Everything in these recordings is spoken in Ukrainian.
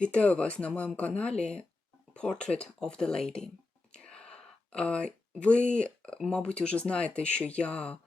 Вітаю вас на моєму каналі Portrait of the Lady. Ви, мабуть, уже знаєте, що я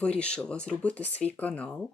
вирішила зробити свій канал,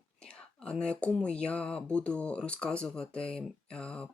на якому я буду розказувати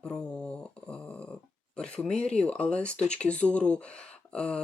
про парфюмерію, але з точки зору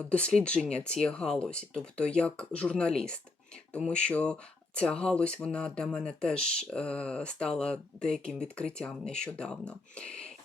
дослідження цієї галузі, тобто як журналіст. Тому що ця галузь вона для мене теж е, стала деяким відкриттям нещодавно.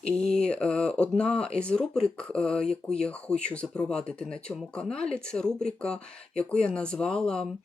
І е, одна із рубрик, е, яку я хочу запровадити на цьому каналі, це рубрика, яку я назвала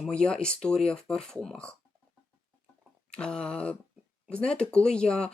Моя історія в парфумах. Ви знаєте, коли я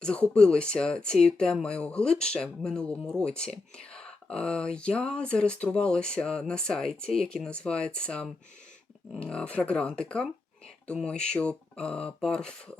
захопилася цією темою глибше в минулому році, я зареєструвалася на сайті, який називається Фрагрантика, тому що парф е,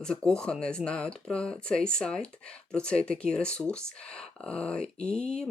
закохані знають про цей сайт, про цей такий ресурс. І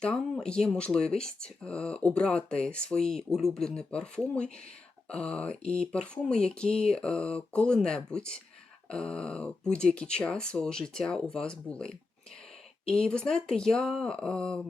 там є можливість обрати свої улюблені парфуми і парфуми, які коли-небудь будь-який час свого життя у вас були. І ви знаєте, я е,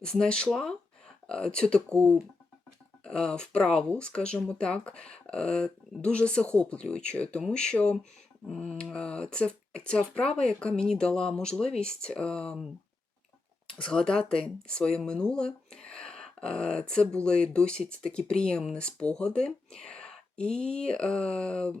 знайшла цю таку е, вправу, скажімо так, е, дуже захоплюючою, тому що е, це ця вправа, яка мені дала можливість е, згадати своє минуле. Е, Це були досить такі приємні спогади. І е,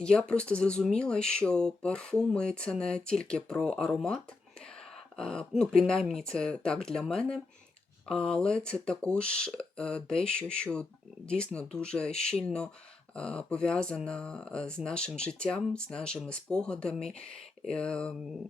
я просто зрозуміла, що парфуми це не тільки про аромат, ну, принаймні це так для мене, але це також е, дещо, що дійсно дуже щільно е, пов'язано е, з нашим життям, з нашими спогадами, ем,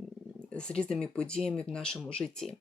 з різними подіями в нашому житті.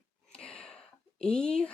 І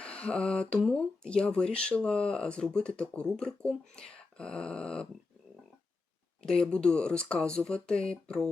тому я вирішила зробити таку рубрику, де я буду розказувати про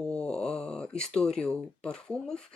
е, історію парфумів,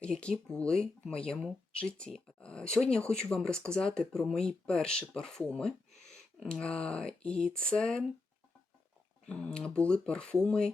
які були в моєму житті. Е, Сьогодні я хочу вам розказати про мої перші парфуми. Е, І це були парфуми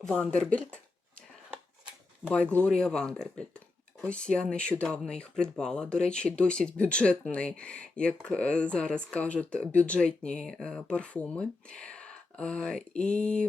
Vanderbilt by Gloria Vanderbilt. Ось я нещодавно їх придбала. До речі, досить бюджетні, як е, зараз кажуть, бюджетні е, парфуми. Е, І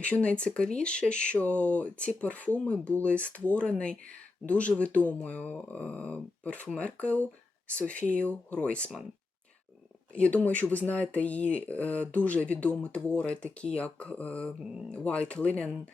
що найцікавіше, що ці парфуми були створені дуже відомою парфумеркою Софією Гройсман. Я думаю, що ви знаєте її дуже відомі твори, такі як White Linen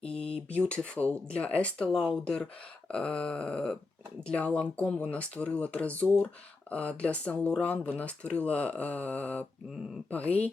і Beautiful для Estee Lauder, е, для Lancome вона створила Трезор, для Laurent вона створила м, Paris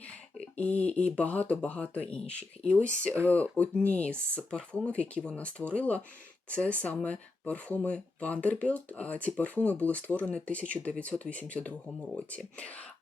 і, багато-багато інших. І ось е, одні з парфумів, які вона створила, це саме парфуми Vanderbilt. Ці парфуми були створені в 1982 році.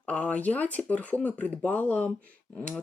А я ці парфуми придбала,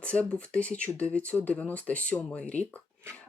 це був 1997 рік.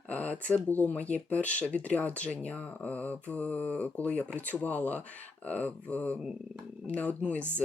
Е, Це було моє перше відрядження, е, коли я працювала е, в, на одну із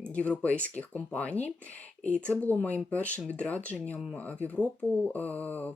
європейських компаній. І це було моїм першим відрядженням в Європу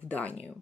в Данію.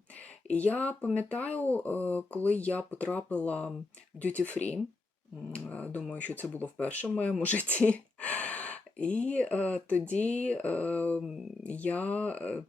І я пам'ятаю, коли я потрапила в Duty Free, думаю, що це було вперше в моєму житті. І е, тоді е, я е,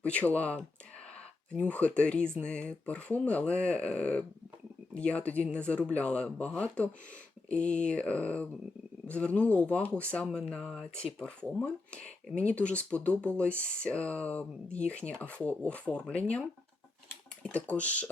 почала нюхати різні парфуми, але е, я тоді не заробляла багато і е, звернула увагу саме на ці парфуми. Мені дуже сподобалось е, їхнє оформлення. І також е,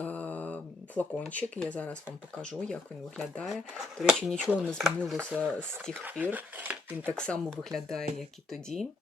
флакончик, я зараз вам покажу, як він виглядає. До речі, нічого не змінилося з тих пір. Він так само виглядає, як і тоді.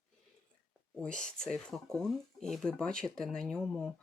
Ось цей флакон, і ви бачите на ньому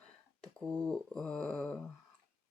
таку е,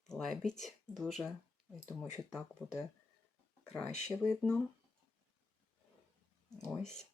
лебідь. Дуже, я думаю, що так буде краще видно. Ось.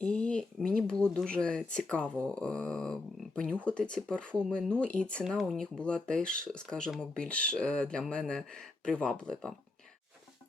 І мені було дуже цікаво е, понюхати ці парфуми. Ну і ціна у них була теж, скажімо, більш е, для мене приваблива.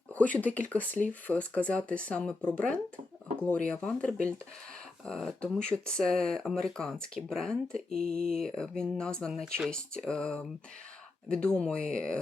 Хочу декілька слів е, сказати саме про бренд Gloria Vanderbilt, тому що це американський бренд, і він названий на честь відомої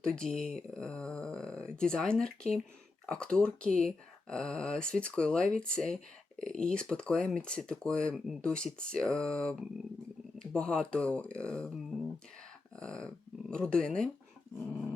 тоді дизайнерки, акторки, світської левіці і спадкоємиці такої досить е, багато е, родини.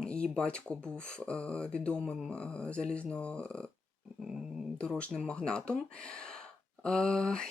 Її батько був е, відомим залізнодорожним магнатом.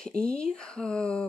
І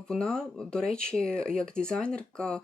вона, до речі, як дизайнерка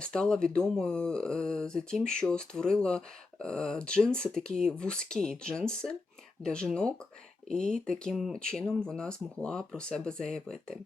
стала відомою е, за тим, що створила е, джинси, такі вузькі джинси для жінок, і таким чином вона змогла про себе заявити.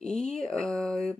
І, е,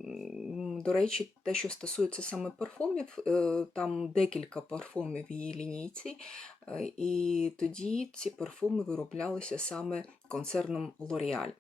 до речі, те, що стосується саме парфумів, е, там декілька парфумів в її лінійці, е, і тоді ці парфуми вироблялися саме концерном L'Oréal.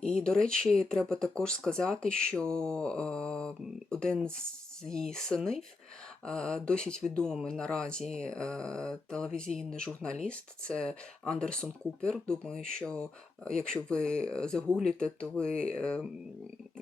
І, до речі, треба також сказати, що один з її синів, досить відомий наразі е, телевізійний журналіст, це Андерсон Купер. Думаю, що е, якщо ви загуглите, то ви е,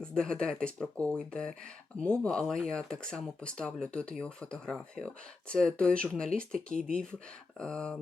здогадаєтесь, про кого йде мова, але я так само поставлю тут його фотографію. Це той журналіст, який вів е,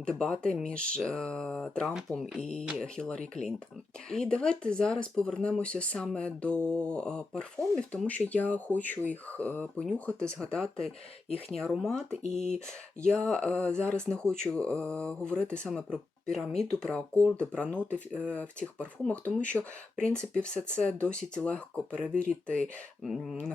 дебати між е, Трампом і Хіларі Клінтон. І давайте зараз повернемося саме до е, парфумів, тому що я хочу їх е, понюхати, згадати їхній аромат. І я е, зараз не хочу е, говорити саме про піраміду, про акорди, про ноти в, цих парфумах, тому що, в принципі, все це досить легко перевірити на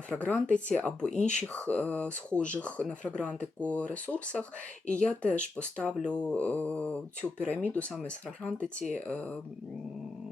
фрагрантиці або інших е, схожих на фрагрантику ресурсах. І я теж поставлю е, цю піраміду саме з фрагрантиці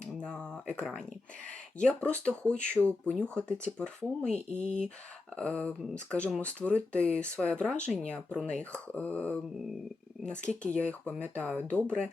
на екрані. Я просто хочу понюхати ці парфуми і, скажімо, створити своє враження про них, наскільки я їх пам'ятаю добре,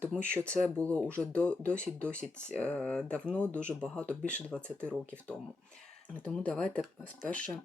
тому що це було уже досить-досить давно, дуже багато, більше 20 років тому. Тому давайте спершу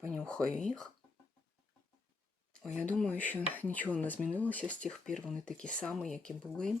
понюхаю їх. Я думаю, що нічого не змінилося з тих пір, вони такі самі, як і були.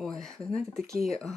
Ой, ви знаєте, такий е,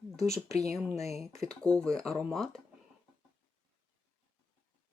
дуже приємний квітковий аромат.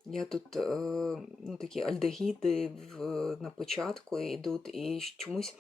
Я тут е, ну, такі альдегіди на початку йдуть, і чомусь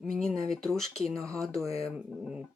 мені навіть трошки нагадує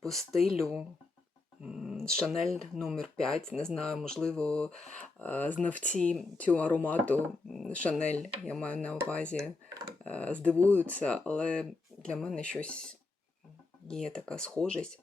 по стилю Шанель номер 5 Не знаю, можливо, е, знавці цього аромату Шанель, я маю на увазі, здивуються, але для мене щось є така схожість.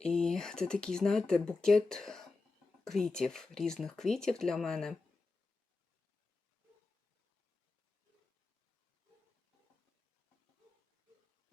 І це такий, знаєте, букет квітів, різних квітів для мене.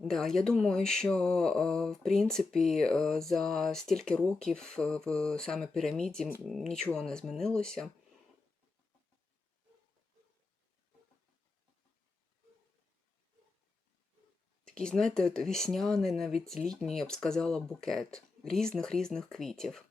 Да, я думаю, що е, в принципі е, за стільки років е, в саме піраміді нічого не змінилося. Такий, знаєте, от весняний, навіть літній, я б сказала, букет різних різних квітів.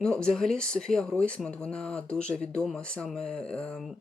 Ну, взагалі, Софія Гройсман, вона дуже відома саме ем,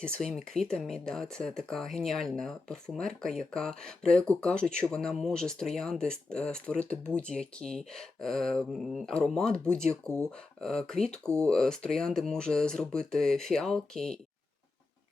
зі своїми квітами. Да? Це така геніальна парфумерка, яка, про яку кажуть, що вона може з троянди е, створити будь-який ем, аромат, будь-яку е, квітку е, з троянди може зробити фіалки.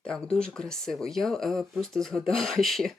Так, дуже красиво. Я е, просто згадала ще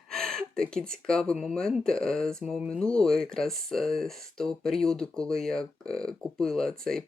такий цікавий момент е, з мого минулого, якраз е, з того періоду, коли я е, купила цей,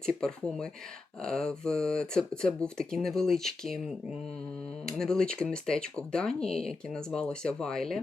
ці парфуми. Е, в, це, це був такий невеличкий, невеличке містечко в Данії, яке назвалося Вайле.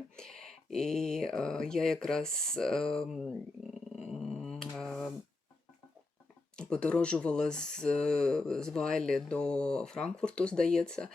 І е, я якраз е, подорожувала з, з Вайлі до Франкфурту, здається.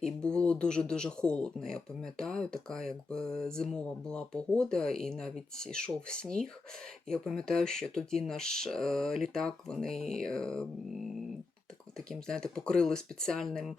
І було дуже-дуже холодно, я пам'ятаю, така якби зимова була погода, і навіть йшов сніг. Я пам'ятаю, що тоді наш е, літак вони е, так, так, таким, знаєте, покрили спеціальним.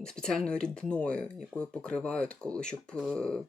Ем, Спеціальною рідною, якою покривають, коли щоб е,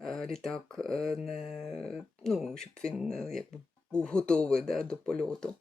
е, літак е, не ну, щоб він якби був готовий да, до польоту.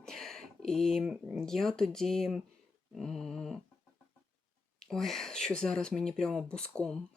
І я тоді, ой, що зараз мені прямо буском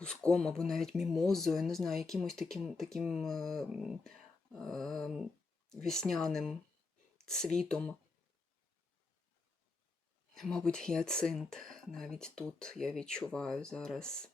буском або навіть мімозою, не знаю, якимось таким таким е, е, вісняним цвітом. Мабуть, гіацинт навіть тут я відчуваю зараз.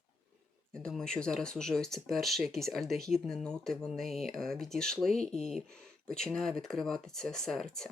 Я думаю, що зараз уже ось ці перші якісь альдегідні ноти вони е, відійшли і починає відкриватися серце.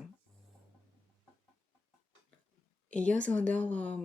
І я згадала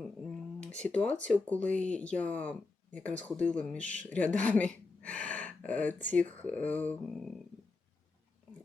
ситуацію, коли я якраз ходила між рядами е, цих е,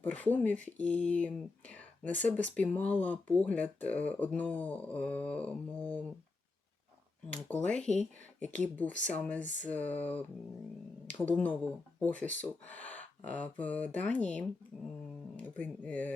парфумів і на себе спіймала погляд е, одного е, колеги, який був саме з е, головного офісу в Данії.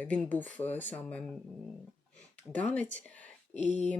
Він, був саме данець, і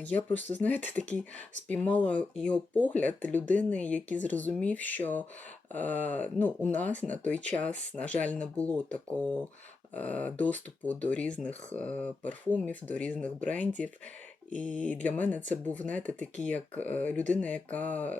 я просто, знаєте, такий спіймала його погляд людини, який зрозумів, що е, ну, у нас на той час, на жаль, не було такого е, доступу до різних е, парфумів, до різних брендів. І для мене це був, знаєте, такий як е, людина, яка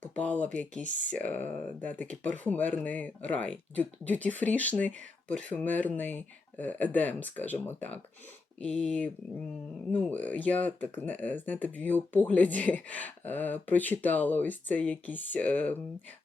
попала в якийсь е, да, такий парфумерний рай, дю- дюті-фрішний парфюмерний е, едем, скажімо так. І ну, я так знаєте, в його погляді е, прочитала ось це якийсь. е,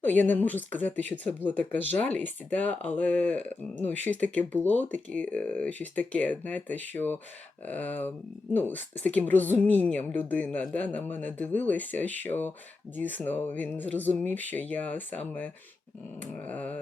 Ну, я не можу сказати, що це була така жалість, да, але ну, щось таке було, такі, е, щось таке, знаєте, що е, ну, з, з таким розумінням людина да, на мене дивилася, що дійсно він зрозумів, що я саме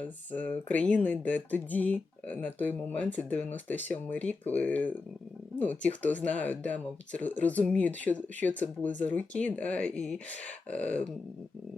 з країни, де тоді, на той момент, це 97-й рік, ви, ну, ті, хто знають, да, мабуть, розуміють, що, що це були за роки, да, і е,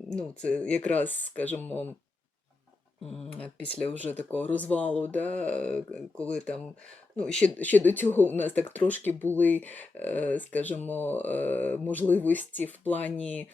ну, це якраз, скажімо, після вже такого розвалу, да, е, коли там, ну, ще, ще до цього у нас так трошки були, е, скажімо, е, можливості в плані.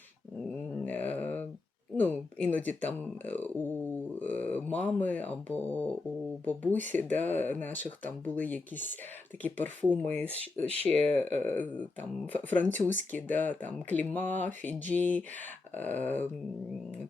Ну, іноді там е, у е, мами або у бабусі да, наших там були якісь такі парфуми ще е, там французькі, да, там Кліма, Фіджі, е,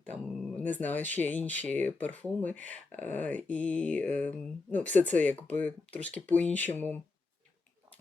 там, не знаю, ще інші парфуми. Е, І ем, ну, все це якби трошки по-іншому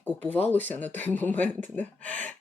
купувалося на той момент, да?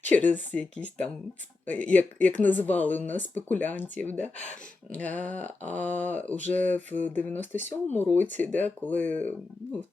через якісь там, як, як називали у нас спекулянтів. Да? Е, А вже в 97-му році, да, коли ну,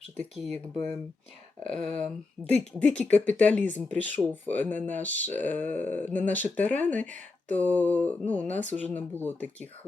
вже такий якби. е, дик- Дикий капіталізм прийшов на, наш, е, на наші терени, то ну, у нас вже не було таких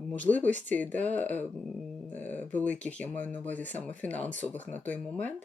можливостей да, е, м, е, великих, я маю на увазі саме фінансових на той момент.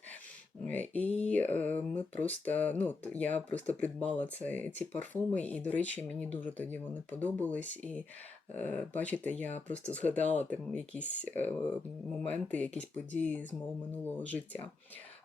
І е, ми просто, ну, я просто придбала це, ці парфуми, і, до речі, мені дуже тоді вони подобались. І е, бачите, я просто згадала там якісь е, моменти, якісь події з мого минулого життя.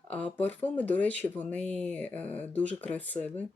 А парфуми, до речі, вони е, дуже красиві.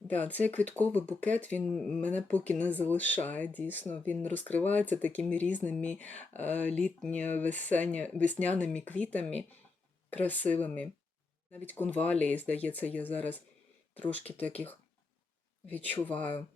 Да, цей квітковий букет він мене поки не залишає. Дійсно, він розкривається такими різними е, літньо-весняними квітами красивими. Навіть конвалії, здається, я зараз трошки таких відчуваю.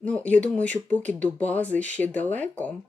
Ну, я думаю, що поки до бази ще далеко.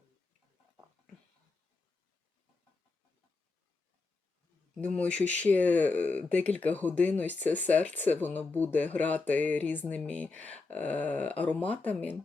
Думаю, що ще е, декілька годин ось це серце воно буде грати різними е, ароматами.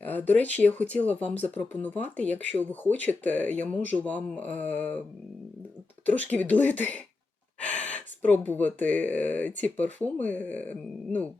Е, До речі, я хотіла вам запропонувати, якщо ви хочете, я можу вам е, трошки відлити, спробувати е, ці парфуми. Ну,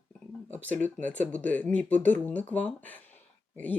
абсолютно, це буде мій подарунок вам.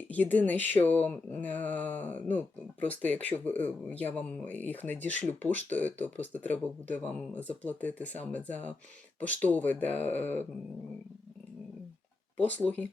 Єдине, що е, ну, просто якщо е, я вам їх надішлю поштою, то просто треба буде вам заплатити саме за поштове да, е, послуги.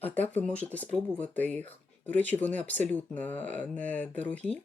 А так ви можете спробувати їх. До речі, вони абсолютно недорогі.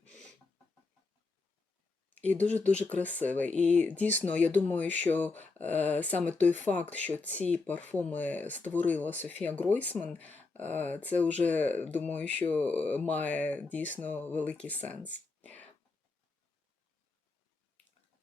І дуже-дуже красиве. І дійсно, я думаю, що е, саме той факт, що ці парфуми створила Софія Гройсман, е, це вже думаю, що має дійсно великий сенс.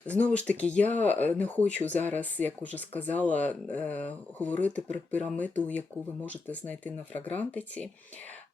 Знову ж таки, я е, не хочу зараз, як уже сказала, е, говорити про піраміду, яку ви можете знайти на фрагрантиці.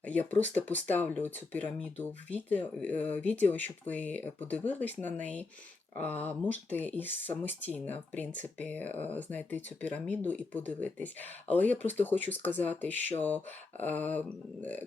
Я просто поставлю цю піраміду в відео, е, відео щоб ви подивились на неї. А можете і самостійно, в принципі, е, знайти цю піраміду і подивитись. Але я просто хочу сказати, що е,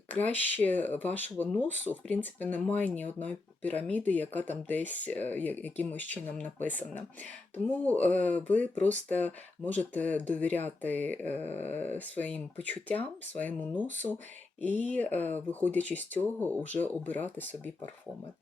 краще вашого носу, в принципі, немає ні одної піраміди, яка там десь е, якимось чином написана. Тому е, ви просто можете довіряти е, своїм почуттям, своєму носу і, е, виходячи з цього, вже обирати собі парфуми.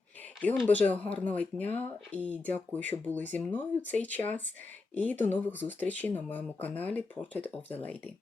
Я вам бажаю гарного дня і дякую, що були зі мною цей час. І до нових зустрічей на моєму каналі Portrait of the Lady.